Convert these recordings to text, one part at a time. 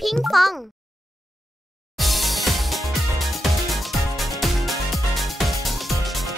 พิงฟอง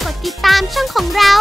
กดติดตามช่องของเรา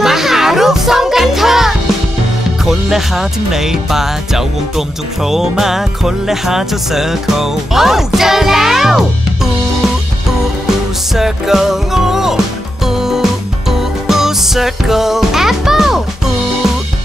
มาหารูปทรงกันเถอะ คนและหาถึงในป่า เจ้าวงกลมจงโผล่มา คนและหาเจ้าเซอร์เคิลโอ้ เจอแล้ว อูอูอู circle งูอูอูอู circle แอปเปิลอู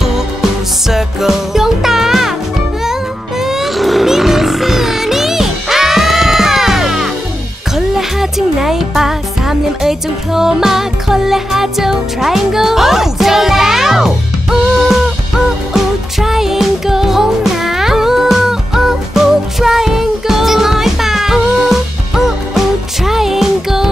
อูอู circle ดวงตาเอ้อเอ้อนี่มันเสือนี่อ้าค้นและหาถึงในป่าสามเหลี่ยมเอ๋ยจงโผล่มา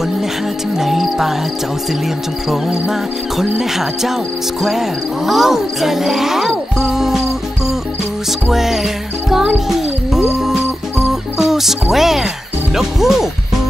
ค้นและหาถึงในป่าเจ้าสี่เหลี่ยมจงโผล่มา ค้นและหาเจ้า square โอ้เจอแล้วอูอูอู square ก้อนหินอูอูอู square นกฮูกอู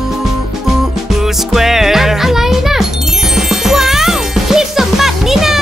อูอู square อะไรนะว้าวหีบสมบัตินี่นะ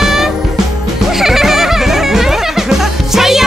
ไชโย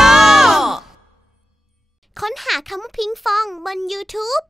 ค้นหาคำว่า Pinkfong บน YouTube